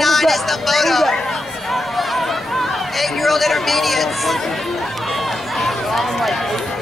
is the moto. Eight-year-old intermediates.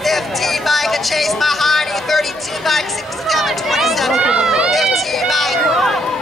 15 Mike Chase Mahoney, 32 Mike 67, 27. 15 Mike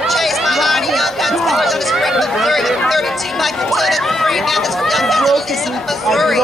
Chase Mahoney, Young Guns colors on the screen, Missouri. 32 Mike Padilla, three Mathis from Young Guns, Missouri.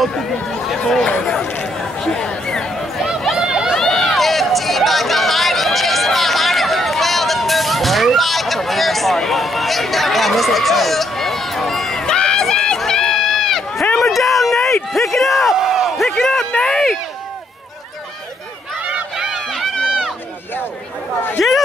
Get